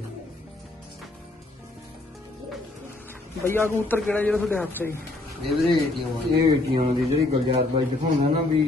ਭਈਆ ਕਬੂਤਰ ਕਿਹੜਾ ਜਿਹੜਾ ਤੁਹਾਡੇ ਹੱਥ 'ਚ ਹੈ? ਜੀ? ਇਹ ਵੀਰੇ ਏਟੀਐਮ। ਇਹ ਏਟੀਐਮ ਦੀ ਜਿਹੜੀ ਗੁਲਜ਼ਾਰ ਬਾਈ ਦਿਖਾਉਂਦਾ ਨਾ ਵੀ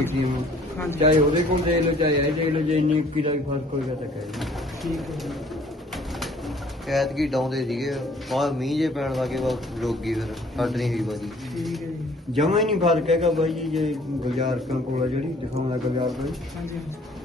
ਏਟੀਐਮ। ਹਾਂਜੀ। ਚਾਹੇ ਉਹਦੇ ਕੋਲ ਦੇ ਲਓ ਚਾਹੇ ਇਹ ਦੇ ਲਓ ਜੇ ਇੰਨੀ ਇੱਕੀ ਦਾ ਵੀ ਫ਼ਰਕ ਹੋਏਗਾ ਤਾਂ ਕਹਿ ਦਿਓ। ਠੀਕ ਹੈ ਜੀ। ਐਤਕੀ ਡਾਉਂਦੇ ਸੀਗੇ। ਆ ਮੀਂਹ ਜੇ ਪੈਣ ਲੱਗੇ ਬਸ ਰੁਕ ਗਈ ਫਿਰ ਕੱਢ ਨਹੀਂ ਹੋਈ ਬਾਜੀ। ਠੀਕ ਹੈ ਜੀ। ਜਮਾ ਹੀ ਨਹੀਂ ਫ਼ਰਕ ਹੈਗਾ ਬਾਈ ਜੀ ਜੇ ਗੁਲਜ਼ਾਰ ਕੰ ਕੋਲ ਆ ਜਿਹੜੀ ਦਿਖਾਉਂਦਾ ਗੁਲਜ਼ਾਰ ਕੋਲ ਹਾਂਜੀ।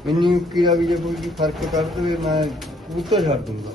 ਇੰਨੀ ਉੱਕੀ ਦਾ ਵੀ ਜੇ ਕੋਈ ਫ਼ਰਕ ਕਰ ਦੇਵੇ ਮੈਂ ਕਬੂਤਰ ਛੱਡ ਦੂੰਗਾ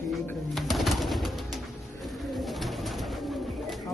ਠੀਕ ਹੈ ਜੀ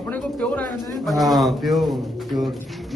ਆਪਣੇ ਕੋਲ ਪਿਓਰ ਆਏ ਨੇ ਬੱਚੇ? ਹਾਂ ਪਿਓ ਪਿਓ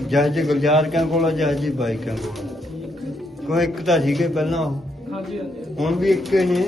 ਜਾਂ ਜੇ ਗੁਲਜ਼ਾਰ ਕੰ ਕੋਲ ਆ ਜਾਂ ਜੀ ਬਾਈ ਕੰ ਕੋਲ ਹੈ। ਕੋਈ ਇੱਕ ਤਾਂ ਸੀਗੇ ਪਹਿਲਾਂ ਉਹ ਹਾਂਜੀ ਹਾਂਜੀ। ਹੁਣ ਵੀ ਇੱਕ ਹੀ ਨੇ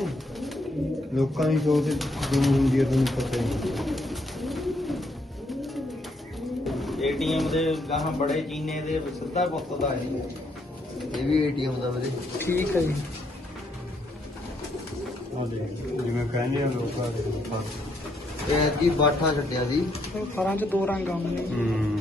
ਲੋਕਾਂ ਦੀ ਸੋਚ ਜਿਵੇਂ ਹੁੰਦੀ ਹੈ ਤੁਹਾਨੂੰ ਪਤਾ ਹੀ ਹੈ। ਏਟੀਐਮ ਦੇ ਗਾਹਾਂ ਬੜੇ ਚੀਨੇ ਦੇ ਸਿੱਧਾ ਪੁੱਤ ਦਾ ਨਹੀਂ ਇਹ ਵੀ ਏਟੀਐਮ ਦਾ ਵੀਰੇ ਠੀਕ ਹੈ ਜੀ ਉਹ ਦੇਖ ਜਿਵੇਂ ਕਹਿੰਦੇ ਆ ਲੋਕਾਂ ਦੇ ਇਹ ਐਤਕੀ ਬਾਠਾ ਛੱਡਿਆ ਸੀ। ਫਰਾਂ 'ਚ ਦੋ ਰੰਗ ਆਉਂਦੇ ਨੇ ਹੂੰ।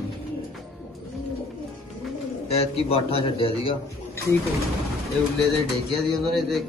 ਐਤਕੀ ਬਾਠਾ ਛੱਡਿਆ ਸੀਗਾ। ਠੀਕ ਹੈ ਜੀ। ਇਹ ਉੱਲੇ ਦੇ ਡੇਗਿਆ ਸੀ ਉਹਨਾਂ ਨੇ ਤੇ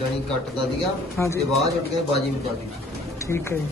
ਗਣੀ ਕੱਟਦਾ ਸੀਗਾ ਹਾਂਜੀ। ਤੇ ਬਾਹਰ ਛੱਡ ਕੇ ਬਾਜੀ ਮੁਕਾ ਦਿੱਤੀ। ਠੀਕ ਹੈ ਜੀ।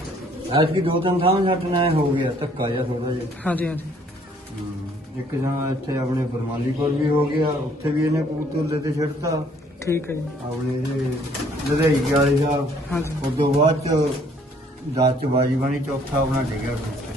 ਅੱਜ ਕੀ ਦੋ ਤਿੰਨ ਥਾਂ ਛੱਡਣਾ ਹੋ ਗਿਆ ਧੱਕਾ ਜਿਹਾ ਥੋੜਾ ਜਿਹਾ। ਹਾਂਜੀ ਹਾਂਜੀ। ਇੱਕ ਜਣਾ ਇੱਥੇ ਆਪਣੇ ਬਰਮਾਲੀਪੁਰ ਵੀ ਹੋ ਗਿਆ ਉੱਥੇ ਵੀ ਇਹਨੇ ਕਬੂਤਰ ਤੇ ਛੱਡਤਾ। ਠੀਕ ਹੈ ਜੀ। ਆਪਣੇ ਇਹਦੇ ਲੜਾਈ ਵਾਲੇ ਸਾਹਿਬ ਹਾਂਜੀ। ਉਸ ਤੋਂ ਬਾਅਦ ਚ ਦਸ ਚ ਬਾਜੀ ਬਣੀ ਚੌਥਾ ਆਪਣਾ ਡਿੱਗਿਆ ਫਿਰ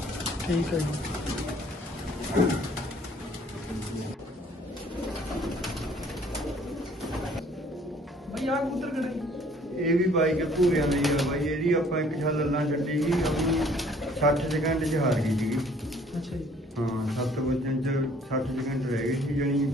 ਠੀਕ ਹੈ ਜੀ। ਬਈ ਆ ਕਬੂਤਰ ਕਿਹੜੇ ਇਹ ਵੀ ਬਾਈ ਕੇ ਪੂਰਿਆਂ ਦੀ ਆ ਬਾਈ ਇਹਦੀ ਆਪਾਂ ਇੱਕ ਛਾਲ ਲੱਲਾਂ ਛੱਡੀ ਸੀ ਆਪਣੀ 60 ਸੈਕਿੰਡ ਚ ਹਾਰ ਗਈ ਸੀਗੀ। ਅੱਛਾ ਜੀ। ਹਾਂ 7 ਵਜੇ ਚ 60 ਸੈਕਿੰਡ ਰਹਿ ਗਈ ਸੀ ਜਣੀ।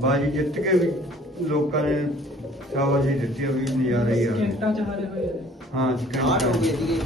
ਬਾਜੀ ਜਿੱਤ ਕੇ ਵੀ ਲੋਕਾਂ ਨੇ ਸ਼ਾਬਾਸ਼ੀ ਦਿੱਤੀ ਆ ਵੀ ਨਜ਼ਾਰਾ ਹੀ ਆ। ਸਕਿੰਟਾਂ ਚ ਹਾਰੇ ਹੋਏ ਆ। ਹਾਂ ਆਹ ਸੈਕਿੰਡ ਹੋ ਗਈ ਸੀਗੀ ਹੈ।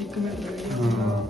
ਇੱਕ ਮਿੰਟ ਹਾਂ।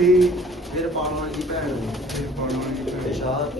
ਇਹ ਫਿਰ ਪਾਉਣ ਵਾਲੀ ਦੀ ਭੈਣ ਨੂੰ। ਇਹ ਪਾਉਣ ਵਾਲੀ ਇਹ ਭੈਣ। ਸ਼ਾਹ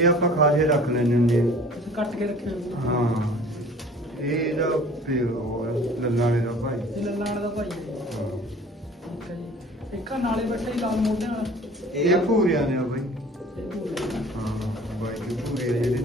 ਇਹ ਆਪਾਂ ਖਾਸੇ ਰੱਖ ਲੈਂਦੇ ਹੁੰਦੇ ਆ। ਕੱਟ ਕੇ ਰੱਖਿਓ ਜੀ। ਹਾਂ। ਇਹ ਇਹਦਾ ਪਿਓ ਲੱਲਾਂ ਵਾਲੇ ਦਾ ਭਾਈ। ਇਹ ਲੱਲਾਣ ਦਾ ਭਾਈ ਹੈ। ਠੀਕ ਹੈ ਜੀ। ਇੱਕ ਨਾਲੇ ਬੈਠਾ ਹੀ ਲਾਲ ਮੋਢਿਆਂ ਵਾਲਾ। ਇਹ ਭੂਰਿਆਂ ਨੇ ਆ ਬਾਈ ਦੇ ਭੂਰੇ ਜਿਹੜੇ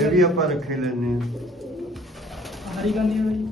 ਇਹ ਵੀ ਆਪਾਂ ਰੱਖੇ ਲੈਂਦੇ ਆ ਹਰੀ ਗਾਨੀ ਹੈ ਬਈ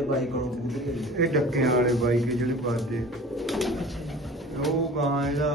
ਇਹ ਬਾਈ ਕੋਲੋਂ ਪੁੱਛ ਕੇ ਲਈ। ਇਹ ਡੱਕਿਆਂ ਵਾਲੇ ਬਾਈ ਕੇ ਜਿਹੜੇ ਪਾਦੇ। ਉਹ ਗਾਂ ਇਹਦਾ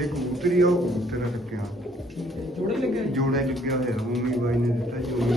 ਇਹ ਕਬੂਤਰੀ ਆ, ਉਹ ਕਬੂਤਰ ਆ ਡੱਕਿਆਂ ਠੀਕ ਹੈ ਜੋੜੇ ਲੱਗੇ ਜੋੜਾ ਲੱਗਿਆ ਹੋਇਆ ਵੀ ਬਾਈ ਨੇ ਦਿੱਤਾ ਜੋੜਾ।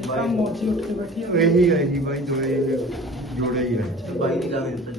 ਇੱਕ ਆ ਮੋਚੀ ਉੱਠ ਕੇ ਬੈਠੀ ਆ। ਇਹੀ ਆ ਇਹੀ ਬਾਈ ਦੋਏ ਇਹ ਜੋੜਾ ਹੀ ਆ। ਬਾਈ ਦੀ ਗੱਲ ਦਿੱਤਾ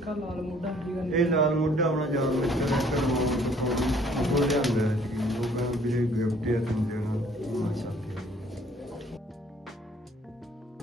ਹਾਂ। ਆ ਲਾਲ ਮੋਢਾ ਹਰੀ ਗਾਨੀ ਇਹ ਲਾਲ ਮੋਢਾ ਆਪਣਾ ਜਾਨ ਵਿੱਚ ਰੱਖਣ ਨੂੰ ਉਹ ਲਿਆਂਦਾ ਸੀ ਲੋਕਾਂ ਵੀਰੇ ਗਿਫਟ ਆ ਦਿੰਦੇ ਉਹਨਾਂ ਉਹਨਾਂ ਸਾਥੀ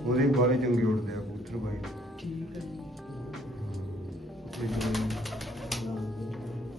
ਉਹਦੇ ਬਾਰੇ ਚੰਗੇ ਉੜਦੇ ਆ ਕਬੂਤਰ ਬਾਈ ਠੀਕ ਹੈ ਜੀ।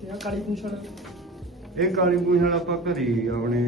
ਤੇ ਆ ਕਾਲੀ ਪੂਛ ਵਾਲਾ ਇਹ ਕਾਲੀ ਪੂਛ ਨਾਲ ਆਪਾਂ ਘਰੇ ਹੀ ਆਪਣੇ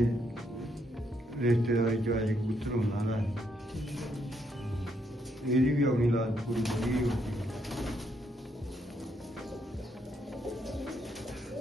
ਰਿਸ਼ਤੇਦਾਰੀ ਚ ਆਏ ਕਬੂਤਰ ਉਹਨਾਂ ਦਾ। ਹੈ। ਇਹਦੀ ਵੀ ਆਪਣੀ ਲਾਜ ਪੂਰੀ ਵਧੀਆ ਹੀ ਹੁੰਦੀ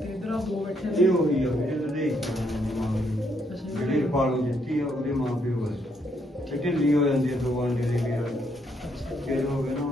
ਇਧਰ ਆ ਦੋ ਬੈਠੇ ਇਹ ਉਹੀ ਆ ਵੀਰੇ ਉਹਦੇ ਜਿਹੜੀ ਪਾਲੋ ਜਿੱਤੀ ਆ ਉਹਦੇ ਮਾਂ ਪਿਓ ਆ। ਢਿੱਲੀ ਹੋ ਜਾਂਦੀ ਆ ਦੋ ਆਂਡੇ ਦੇ ਕੇ ਕਿਹੜੇ ਹੋ ਗਏ ਨਾ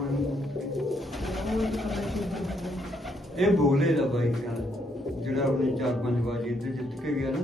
ਇਹ ਬੋਲੇ ਦਾ ਬਾਈ ਕਹਿੰਦਾ ਜਿਹੜਾ ਆਪਣੀ ਚਾਰ ਪੰਜ ਵਾਰੀ ਇੱਥੇ ਜਿੱਤ ਕੇ ਗਿਆ ਨਾ।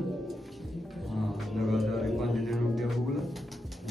ਹਾਂ ਲਗਾਤਾਰ ਇਹ ਪੰਜ ਦਿਨ ਹੋ ਗਿਆ ਬੋਲਾ।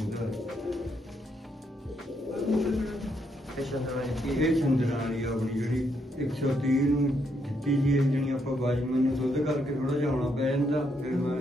ਉਹਦਾ ਇਹ ਨੇ ਇਹ ਚੰਦਰਾਂ ਵਾਲੀ ਆ ਆਪਣੀ ਜਿਹੜੀ 130 ਨੂੰ ਜਿੱਤੀ ਜੀ ਇਹ ਜਿਹੜੀ ਆਪਾਂ ਬਾਜੀ ਮੈਨੂੰ ਦੁੱਧ ਕਰਕੇ ਥੋੜਾ ਜਿਹਾ ਆਉਣਾ ਪੈ ਜਾਂਦਾ ਫਿਰ ਮੈਂ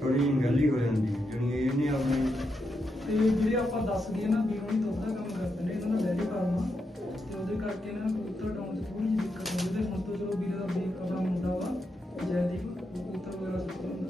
ਥੋੜੀ ਜਿਹੀ ਗੱਲ ਹੀ ਹੋ ਜਾਂਦੀ ਜਿਹੜੀ ਇਹਨੇ ਆਪਣੀ। ਤੇ ਜਿਹੜੇ ਆਪਾਂ ਦੱਸ ਦਈਏ ਨਾ ਵੀ ਉਹਨੀ ਦੁੱਧ ਦਾ ਕੰਮ ਕਰਦੇ ਨੇ ਇਹਨਾਂ ਦਾ ਡੈਰੀ ਫਾਰਮ ਆ ਤੇ ਉਹਦੇ ਕਰਕੇ ਇਹਨਾਂ ਨੂੰ ਕਬੂਤਰ ਡਾਉਣ 'ਚ ਥੋੜੀ ਜਿਹੀ ਦਿੱਕਤ ਹੁੰਦੀ ਤੇ ਹੁਣ ਤੋਂ ਚਲੋ ਵੀਰੇ ਦਾ ਬੇਕ ਆਪਣਾ ਮੁੰਡਾ ਵਾ ਜੈਦੀਪ ਕਬੂਤਰ ਵਗੈਰਾ ਸੁੱਕਦਾ ਹੁੰਦਾ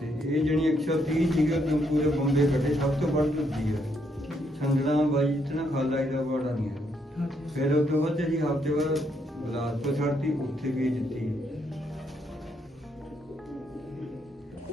ਤੇ ਇਹ ਜਿਹੜੀ 130 ਸੀਗਾ ਤਾਂ ਪੂਰੇ ਬੰਦੇ ਕੱਢੇ ਸਭ ਤੋਂ ਵੱਧ ਦਿੱਤੀ ਹੈ। ਸੰਗਣਾ ਬਾਈ ਤੇ ਨਾ ਖਾਲਾ ਇਹਦਾ ਬੜਾ ਨਹੀਂ ਫਿਰ ਉਸ ਤੋਂ ਬਾਅਦ ਜਿਹੜੀ ਹਫ਼ਤੇ ਬਾਅਦ ਬਿਲਾਸਪੁਰ ਛੱਡਤੀ ਉੱਥੇ ਵੀ ਜਿੱਤੀ।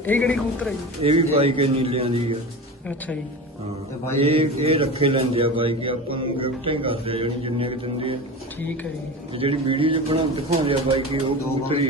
ਇਹ ਕਿਹੜੀ ਕਬੂਤਰ ਹੈ ਜੀ? ਇਹ ਵੀ ਬਾਈ ਕੇ ਨੀਲਿਆਂ ਦੀ ਹੈ ਅੱਛਾ ਜੀ। ਤੇ ਬਾਈ ਇਹ ਇਹ ਰੱਖੇ ਲੈਂਦੇ ਆ ਬਾਈ ਕੇ ਆਪਾਂ ਨੂੰ ਗਿਫਟਾਂ ਹੀ ਕਰਦੇ ਆ ਜਿਹੜੀ ਜਿੰਨੇ ਕਿ ਦਿੰਦੇ ਆ। ਠੀਕ ਹੈ ਜੀ। ਤੇ ਜਿਹੜੀ ਵੀਡੀਓ 'ਚ ਬਣਾ ਦਿਖਾਉਂਦੇ ਆ ਬਾਈ ਕੇ ਉਹ ਕਬੂਤਰ ਹੀ।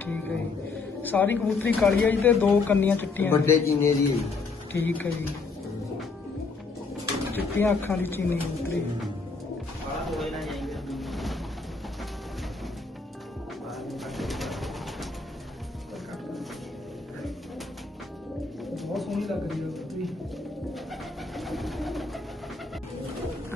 ਠੀਕ ਹੈ ਜੀ। ਸਾਰੀ ਕਬੂਤਰੀ ਕਾਲੀ ਹੈ ਜੀ ਤੇ ਦੋ ਕੰਨੀਆਂ ਚਿੱਟੀਆਂ। ਵੱਡੇ ਚੀਨੇ ਦੀ ਹੈ ਜੀ। ਠੀਕ ਹੈ ਜੀ। ਚਿੱਟੀਆਂ ਅੱਖਾਂ ਦੀ ਚੀਨੀ ਕਬੂਤਰੀ।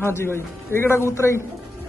ਹਾਂਜੀ ਬਾਈ। ਇਹ ਕਿਹੜਾ ਕਬੂਤਰ ਹੈ ਜੀ?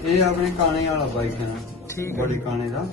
ਇਹ ਆਪਣੇ ਕਾਣੇ ਵਾਲਾ ਬਾਈਕ ਹੈ। ਠੀਕ ਹੈ ਬੜੇ ਕਾਣੇ ਦਾ।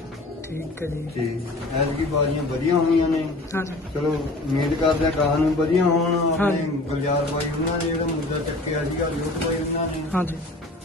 ਠੀਕ ਹੈ ਜੀ। ਤੇ ਐਤਕੀ ਬਾਜ਼ੀਆਂ ਵਧੀਆ ਹੋਈਆਂ ਨੇ। ਹਾਂਜੀ। ਚਲੋ ਉਮੀਦ ਕਰਦੇ ਆ ਗਾਹਾਂ ਨੂੰ ਵਧੀਆ ਹੋਣ। ਆਪਣੇ ਹਾਂਜੀ। ਗੁਲਜ਼ਾਰ ਬਾਈ ਉਹਨਾਂ ਨੇ ਜਿਹੜਾ ਮੁੱਦਾ ਚੱਕਿਆ ਸੀਗਾ ਲੋਟ ਬਾਈ ਉਹਨਾਂ ਨੇ। ਹਾਂਜੀ।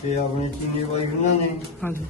ਤੇ ਆਪਣੇ ਚੀਨੇ ਬਾਈ ਉਹਨਾਂ ਨੇ। ਹਾਂਜੀ।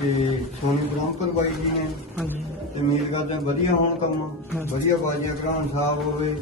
ਤੇ ਸੋਨੀ ਬ੍ਰਹਮਪੁਰ ਬਾਈ ਜੀ ਨੇ। ਹਾਂਜੀ। ਤੇ ਉਮੀਦ ਕਰਦੇ ਆ ਵਧੀਆ ਹੋਣ ਕੰਮ। ਵਧੀਆ ਬਾਜ਼ੀਆਂ ਕਰਾਉਣ ਸਾਫ਼ ਹੋਵੇ।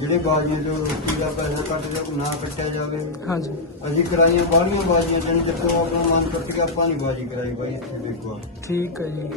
ਜਿਹੜੇ ਬਾਜ਼ੀਆਂ ਤੋਂ ਰੋਟੀ ਦਾ ਪੈਸਾ ਕੱਟਦੇ ਉਹ ਨਾ ਕੱਟਿਆ ਜਾਵੇ। ਹਾਂਜੀ। ਅਸੀਂ ਕਰਾਈਆਂ ਬਾਹਲੀਆਂ ਬਾਜ਼ੀਆਂ ਜਿੰਨ ਜਿੱਥੋਂ ਆਪਣਾ ਮਨ ਟੁੱਟ ਗਿਆ ਆਪਾਂ ਨਹੀਂ ਬਾਜ਼ੀ ਕਰਾਈ ਬਾਈ ਇੱਥੇ ਦੇਖੋ ਠੀਕ ਹੈ ਜੀ।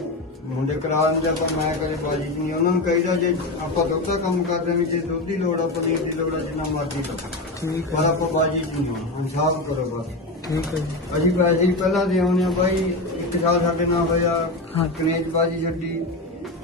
ਮੁੰਡੇ ਕਰਾ ਦਿੰਦੇ ਆਪਾਂ ਮੈਂ ਕਰੇ ਬਾਜੀ ਨਹੀਂ ਉਹਨਾਂ ਨੂੰ ਕਹੀਦਾ ਜੇ ਆਪਾਂ ਦੁੱਧ ਦਾ ਕੰਮ ਕਰਦੇ ਵੀ ਜੇ ਦੁੱਧ ਦੀ ਲੋੜ ਆ ਪਨੀਰ ਦੀ ਲੋੜ ਆ ਜਿੰਨਾ ਮਰਜ਼ੀ ਲਓ ਠੀਕ ਪਰ ਹੈ ਆਪਾਂ ਬਾਜੀ ਨਹੀਂ ਆਉਣਾ ਇਨਸਾਫ ਕਰੋ ਬਸ। ਠੀਕ ਹੈ ਜੀ। ਅਸੀਂ ਹੀ ਪਹਿਲਾਂ ਦੇ ਆਉਣੇ ਆ ਬਾਈ ਇੱਕ ਸਾਲ ਸਾਡੇ ਨਾਲ ਹੋਇਆ ਹਾਂ। ਕਨੇਜ ਬਾਜੀ ਛੱਡੀ।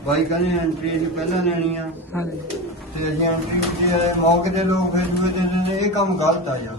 ਬਾਈ ਕਹਿੰਦੇ ਐਂਟਰੀ ਅਸੀਂ ਪਹਿਲਾਂ ਲੈਣੀ ਆ। ਹਾਂਜੀ ਤੇ ਅਸੀਂ ਐਂਟਰੀ ਤੇ ਆਏ ਮੌਕੇ ਤੇ ਲੋਕ ਫਿਰ ਦੂਏ ਦਿਨ ਦਿੰਦੇ ਇਹ ਕੰਮ ਗਲਤ ਆ ਯਾਰ।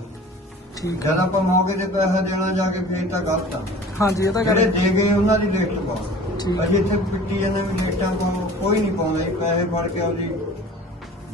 ਠੀਕ ਹੈ। ਜਦ ਆਪਾਂ ਮੌਕੇ ਤੇ ਪੈਸਾ ਦੇਣਾ ਜਾ ਕੇ ਫੇਰ ਤਾਂ ਗਲਤ ਆ। ਹਾਂਜੀ ਇਹ ਤਾਂ ਗੱਲ ਜਿਹੜੇ ਦੇ ਗਏ ਉਹਨਾਂ ਦੀ ਲਿਸਟ ਪਾਓ ਠੀਕ। ਅਜੇ ਇੱਥੇ ਪਿੱਟੀ ਜਾਂਦੇ ਵੀ ਲਿਸਟਾਂ ਪਾਓ ਕੋਈ ਨਹੀਂ ਪਾਉਂਦਾ ਜੀ ਪੈਸੇ ਫੜ ਕੇ ਆਪਦੀ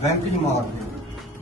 ਬੈਂਕ 'ਚ ਮਾਰਦੇ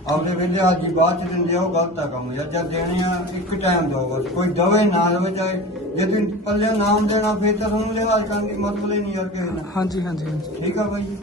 ਆਪਦੇ ਵੇਲੇ ਹਾਜੀ ਬਾਅਦ ਚ ਦਿੰਦੇ ਆ ਉਹ ਗਲਤ ਆ ਕੰਮ ਯਾਰ। ਜਦ ਦੇਣੇ ਆ ਇੱਕ ਟਾਈਮ ਦੋ ਬਸ। ਕੋਈ ਦਵੇ ਨਾ ਦਵੇ ਚਾਹੇ ਜੇ ਤੁਸੀਂ ਪੱਲੇ ਨਾਮ ਦੇਣਾ ਫੇਰ ਤਾਂ ਤੁਹਾਨੂੰ ਲਿਹਾਜ਼ ਕਰਨ ਦੀ ਮਤਲਬ ਹੀ ਨਹੀਂ ਯਾਰ ਕਿਸੇ ਨਾਲ। ਹਾਂਜੀ ਹਾਂਜੀ ਹਾਂਜੀ। ਠੀਕ ਆ ਬਾਈ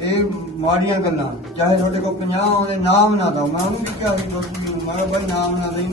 ਇਹ ਮਾੜੀਆਂ ਗੱਲਾਂ। ਚਾਹੇ ਤੁਹਾਡੇ ਕੋਲ 50 ਆਉਂਦੇ ਨਾਮ ਨਾ ਦੋ ਮੈਂ ਉਹਨੂੰ ਵੀ ਕਿਹਾ ਸੀ ਦੋਸਤੀ ਨੂੰ ਮੈਂ ਕਿਹਾ ਬਾਈ ਨਾਮ ਨਾ ਦੇਈ।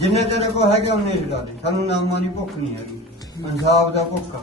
ਜਿੰਨੇ ਤੇਰੇ ਕੋਲ ਹੈਗੇ ਉਹਨੇ ਛਡਾ ਦੇ ਸਾਨੂੰ ਨਾਮਾਂ ਦੀ ਭੁੱਖ ਨਹੀਂ ਹੈਗੀ। ਪੰਜਾਬ ਦਾ ਭੁੱਖ ਆ।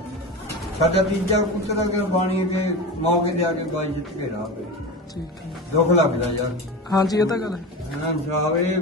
ਸਾਡਾ ਤੀਜਾ ਪੁੱਤਰ ਗਿਆ ਬਾਣੀ ਕੇ ਮੌਕੇ ਤੇ ਆ ਕੇ ਬਾਈ ਜਿੱਤ ਕੇ ਰਾਹ ਪਏ ਠੀਕ ਹੈ। ਦੁੱਖ ਲੱਗਦਾ ਯਾਰ। ਹਾਂਜੀ ਇਹ ਤਾਂ ਗੱਲ ਹੈ। ਇਹਨਾਂ ਇਹ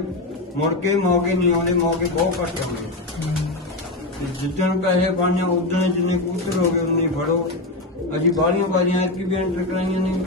ਮੁੜ ਕੇ ਮੌਕੇ ਨਹੀਂ ਆਉਂਦੇ ਮੌਕੇ ਬਹੁਤ ਘੱਟ ਆਉਂਦੇ। ਤੇ ਜਿੱਦਣ ਪੈਸੇ ਬਣਨੇ ਉਦੋਂ ਜਿੰਨੇ ਕੂਤਰ ਹੋ ਗਏ ਉਨੇ ਫੜੋ। ਅਸੀਂ ਬਾਹਲੀਆਂ ਬਾਜ਼ੀਆਂ ਐਤਕੀ ਵੀ ਐਂਟਰ ਕਰਾਈਆਂ ਨੇ।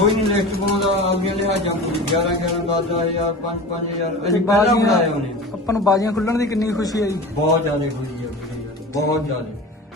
ਕੋਈ ਨਹੀਂ ਲਿਸਟ ਪਾਉਂਦਾ ਅੱਗੇ ਲਿਆ ਜਾਂਦੀ 11 11 10 ਹਜ਼ਾਰ 5 5000 ਤੇ ਅਸੀਂ ਪਹਿਲਾਂ ਬਾਜ਼ੀਆਂ ਬਣਾਏ ਉਹਨੇ ਆਪਾਂ ਨੂੰ ਬਾਜ਼ੀਆਂ ਖੁੱਲਣ ਦੀ ਕਿੰਨੀ ਖੁਸ਼ੀ ਹੈ ਜੀ। ਬਹੁਤ ਜ਼ਿਆਦਾ ਖੁਸ਼ੀ ਹੈ ਵੀਰੇ ਯਾਰ, ਬਹੁਤ ਜ਼ਿਆਦਾ।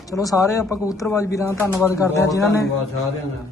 ਚਲੋ ਸਾਰੇ ਆਪਾਂ ਕਬੂਤਰਬਾਜ਼ ਵੀਰਾਂ ਦਾ ਧੰਨਵਾਦ ਕਰਦੇ ਹਾਂ ਬਹੁਤ ਜਿਨ੍ਹਾਂ ਨੇ ਧੰਨਵਾਦ ਸਾਰਿਆਂ ਦਾ।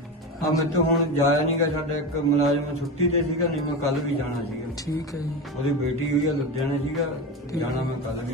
ਆ ਮੈਂ ਤਾਂ ਹੁਣ ਜਾਇਆ ਨਹੀਂਗਾ ਸਾਡਾ ਇੱਕ ਮੁਲਾਜ਼ਮ ਛੁੱਟੀ ਤੇ ਸੀਗਾ ਨਹੀਂ ਮੈਂ ਕੱਲ ਵੀ ਜਾਣਾ ਸੀਗਾ। ਠੀਕ ਹੈ ਜੀ। ਉਹਦੀ ਬੇਟੀ ਹੋਈ ਆ ਲੁਧਿਆਣੇ ਸੀਗਾ ਜਾਣਾ ਮੈਂ ਕੱਲ ਵੀ।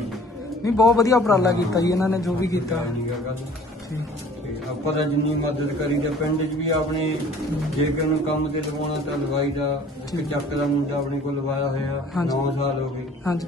ਨਹੀਂ ਬਹੁਤ ਵਧੀਆ ਉਪਰਾਲਾ ਕੀਤਾ ਜੀ ਇਹਨਾਂ ਨੇ ਜੋ ਵੀ ਕੀਤਾ। ਜਾਇਆ ਨਹੀਂਗਾ ਕੱਲ ਠੀਕ। ਤੇ ਆਪਾਂ ਤਾਂ ਜਿੰਨੀ ਮਦਦ ਕਰੀ ਤੇ ਪਿੰਡ 'ਚ ਵੀ ਆਪਣੇ ਜੇ ਕਿ ਉਹਨੂੰ ਕੰਮ ਤੇ ਲਵਾਉਣਾ ਤਾਂ ਲਵਾਈ ਦਾ। ਇੱਕ ਚੱਕ ਦਾ ਮੁੰਡਾ ਆਪਣੇ ਕੋਲ ਲਵਾਇਆ ਹੋਇਆ ਹਾਂਜੀ। 9 ਸਾਲ ਹੋ ਗਏ। ਹਾਂਜੀ।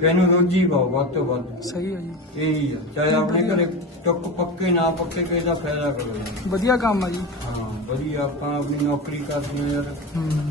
ਕਹਿੰਨੂੰ ਰੋਜੀ ਪਾਓ ਵੱਧ ਤੋਂ ਵੱਧ। ਸਹੀ ਹੈ ਜੀ। ਇਹੀ ਆ ਚਾਹੇ ਆਪਣੇ ਘਰੇ ਟੁੱਕ ਪੱਕੇ ਨਾ ਪੱਕੇ ਕਿਸੇ ਦਾ ਫਾਇਦਾ ਕਰੋ। ਵਧੀਆ ਕੰਮ ਆ ਜੀ। ਹਾਂ। ਵਧੀਆ ਆਪਾਂ ਆਪਣੀ ਨੌਕਰੀ ਕਰਦੇ ਹਾਂ ਯਾਰ।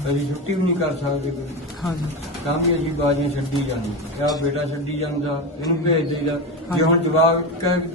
ਕਦੀ ਛੁੱਟੀ ਵੀ ਨਹੀਂ ਕਰ ਸਕਦੇ ਕੋਈ। ਹਾਂਜੀ। ਤਾਂ ਵੀ ਅਸੀਂ ਬਾਜ਼ੀਆਂ ਛੱਡੀ ਜਾਂਦੀ ਆ ਬੇਟਾ ਛੱਡੀ ਜਾਂਦਾ ਇਹਨੂੰ ਭੇਜ ਦੇਈਦਾ। ਜੇ ਹੁਣ ਜਵਾਬ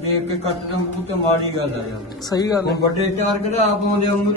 ਦੇਖ ਕੇ ਕੱਟ ਦਮ ਪੁੱਤ ਮਾੜੀ ਗੱਲ ਆ ਯਾਰ। ਸਹੀ ਗੱਲ ਹੁਣ ਹੈ ਵੱਡੇ ਚਾਰ ਕਿਹੜਾ ਆਪ ਆਉਂਦੇ ਉਮਰ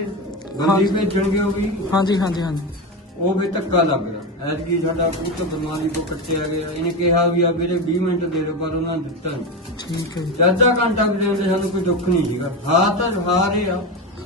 ਬੰਦੀ ਹਾਂਜੀ। ਭੇਜਣਗੇ ਉਹ ਵੀ? ਹਾਂਜੀ ਹਾਂਜੀ ਹਾਂਜੀ। ਉਹ ਵੀ ਧੱਕਾ ਲੱਗ ਰਿਹਾ। ਐਤਕੀ ਸਾਡਾ ਪੁੱਤ ਬਿਮਾਰੀ ਤੋਂ ਕੱਟਿਆ ਗਿਆ। ਇਹਨੇ ਕਿਹਾ ਵੀ ਆ ਵੀਰੇ 20 ਮਿੰਟ ਦੇ ਦਿਓ ਪਰ ਉਹਨਾਂ ਨੇ ਦਿੱਤਾ ਨਹੀਂ। ਠੀਕ ਹੈ ਜੀ। ਚਾਚਾ ਘੰਟਾ ਵੀ ਦਿੰਦੇ ਸਾਨੂੰ ਕੋਈ ਦੁੱਖ ਨਹੀਂ ਸੀਗਾ। ਹਾਰ ਤਾਂ ਹਾਰ ਹੀ ਆ।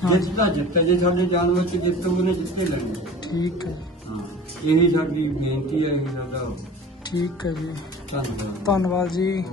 ਜਿੱਤ ਤਾਂ ਜਿੱਤ ਹੈ। ਜੇ ਸਾਡੇ ਜਾਨਵਰ ਚ ਜਿੱਤ ਉਹਨੇ ਜਿੱਤੇ ਲੈਣੇ ਠੀਕ ਹੈ। ਹਾਂ ਇਹੀ ਸਾਡੀ ਬੇਨਤੀ ਹੈ ਇਹੀ ਸਾਡਾ ਠੀਕ ਹੈ ਜੀ। ਧੰਨਵਾਦ। ਧੰਨਵਾਦ ਜੀ।